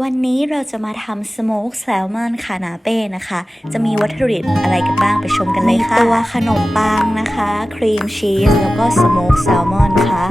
วันนี้เราจะมาทำสโมกแซลมอนคานาเป้นะคะ จะมีวัตถุดิบอะไรกันบ้างไปชมกันเลยค่ะตัวขนมปังนะคะ ครีมชีส แล้วก็สโมกแซลมอนค่ะ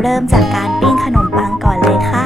เริ่มจากการปิ้งขนมปังก่อนเลยค่ะ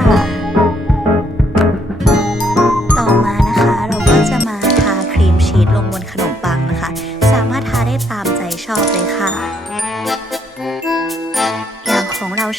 ต่อมานะคะเราก็จะมาทาครีมชีสลงบนขนมปังนะคะ สามารถทาได้ตามใจชอบเลยค่ะ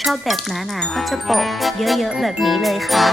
ชอบแบบหนาๆก็จะโปะเยอะๆแบบนี้เลยค่ะ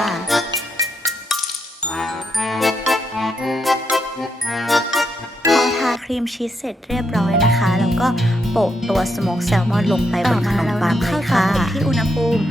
พอทาครีมชีสเสร็จเรียบร้อยนะคะ แล้วก็โปะตัวสโมกแซลมอนลงไปบนขนมปังเลยค่ะที่อุณหภูมิ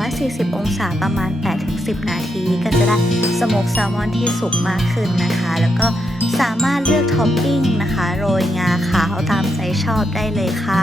140 องศาประมาณ 8-10 นาที ก็จะได้สโมกแซลมอนที่สุกมากขึ้นนะคะ แล้วก็สามารถเลือกท็อปปิ้งนะคะ โรยงาขาวตามใจชอบได้เลยค่ะ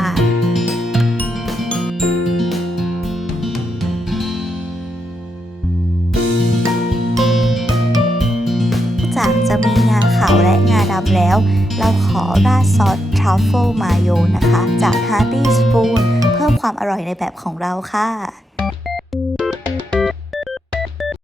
จะมีงาขาวและงาดำแล้ว เราขอราดซอสทรัฟเฟิลมาโยนะคะ จาก Hardy Spoon เพิ่มความอร่อยในแบบของเราค่ะ